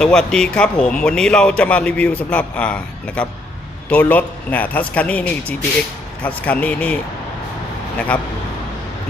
สวัสดีครับผม วันนี้เราจะมารีวิวสำหรับอ่านะครับ ตัวรถนะทัสคานี่นี่ GTX ทัสคานี่นี่นะครับ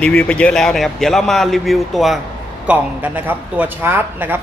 รีวิวไปเยอะแล้วนะครับ เดี๋ยวเรามารีวิวตัวกล่องกันนะครับ ตัวชาร์จนะครับ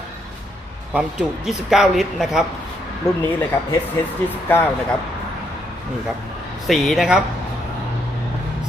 ความจุ 29 ลิตรนะครับ รุ่นนี้เลยครับ HS 29นะครับนี่ครับ สีนะครับ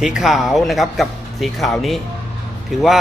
สีขาวนะครับกับสีขาวนี้ ถือว่า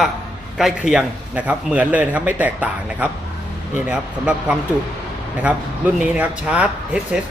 ใกล้เคียงนะครับ เหมือนเลยนะครับไม่แตกต่างนะครับ นี่นะครับสำหรับความจุนะครับ รุ่นนี้นะครับชาร์จ HS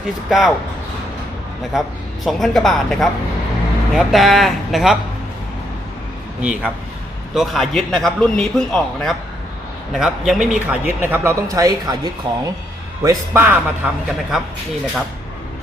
29นะครับ2,000กว่าบาทนะครับนะครับแต่นะครับ นี่ครับ ตัวขายึดนะครับ รุ่นนี้เพิ่งออกนะครับนะครับ ยังไม่มีขายึดนะครับ เราต้องใช้ขายึดของเวสป้ามาทำกันนะครับ นี่นะครับ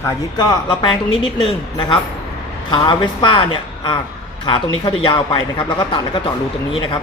ขายึดก็เราแปลงตรงนี้นิดนึงนะครับ ขาเวสป้าเนี่ยขาตรงนี้เขาจะยาวไปนะครับ แล้วก็ตัดแล้วก็เจาะรูตรงนี้นะครับ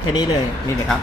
แค่นี้เลยนี่นะครับ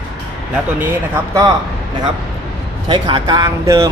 แล้วตัวนี้นะครับก็ นะครับ ใช้ขากลางเดิม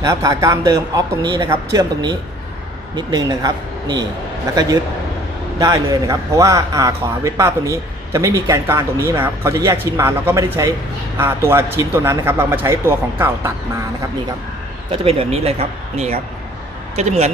นะครับ ขากลางเดิมออฟตรงนี้นะครับ เชื่อมตรงนี้นิดนึงนะครับ นี่แล้วก็ยึดได้เลยนะครับ เพราะว่าอ่าของเวสป้าตัวนี้จะไม่มีแกนกลางตรงนี้นะครับ เขาจะแยกชิ้นมาเราก็ไม่ได้ใช้อ่าตัวชิ้นตัวนั้นนะครับ เรามาใช้ตัวของเก่าตัดมานะครับนี่ครับ ก็จะเป็นแบบนี้เลยครับนี่ครับ ก็จะเหมือน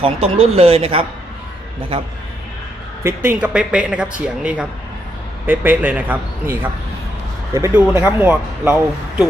ของตรงรุ่นเลยนะครับนะครับฟิตติ้งก็เป๊ะๆนะครับ เฉียงนี่ครับ เป๊ะๆเลยนะครับ นี่ครับ ดี๋ยวไปดูนะครับ หมวกเราจุ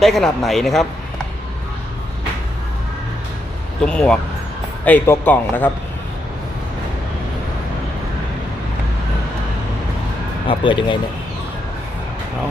ได้ขนาดไหนนะครับ ตัวหมวกไอตัวกล่องนะครับอ่าเปิดยังไงเนี่ยเอา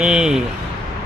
นี่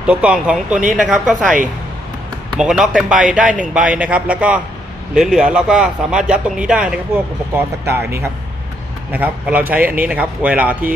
ตัวกล่องของตัวนี้นะครับ ก็ใส่หมวกกันน็อกเต็มใบได้หนึ่งใบนะครับ แล้วก็เหลือๆเราก็สามารถยัดตรงนี้ได้นะครับ พวกอุปกรณ์ต่างๆนี้ครับนะครับเราใช้อันนี้นะครับ เวลาที่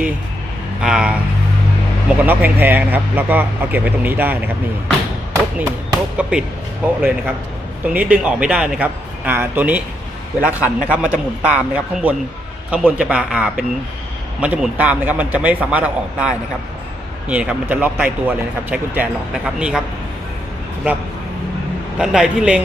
หมวกกันน็อกแพงๆนะครับเราก็เอาเก็บไว้ตรงนี้ได้นะครับ นี่ปุ๊บนี่ปุ๊บก็ปิดโป๊ะเลยนะครับ ตรงนี้ดึงออกไม่ได้นะครับอ่าตัวนี้เวลาขันนะครับ มันจะหมุนตามนะครับ ข้างบนข้างบนจะมาอ่าเป็นมันจะหมุนตามนะครับ มันจะไม่สามารถเอาออกได้นะครับนี่นะครับมันจะล็อกตายตัวเลยนะครับ ใช้กุญแจล็อกนะครับนี่ครับสำหรับท่านใดที่เล็ง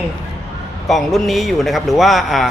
กล่องรุ่นนี้อยู่นะครับ หรือว่าอ่า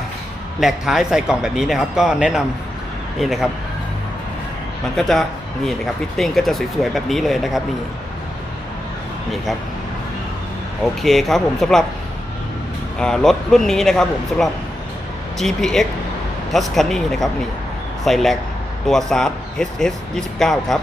แหลกท้ายใส่กล่องแบบนี้นะครับ ก็แนะนำนี่นะครับ มันก็จะนี่นะครับฟิตติ้งก็จะสวยๆแบบนี้เลยนะครับนี่นี่ครับโอเคครับผมสำหรับรถรุ่นนี้นะครับผมสำหรับ GPX Tuscany นะครับนี่ใส่แลกตัวซาร์ HS 29 ครับ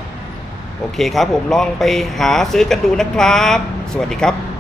โอเคครับผมลองไปหาซื้อกันดูนะครับ สวัสดีครับ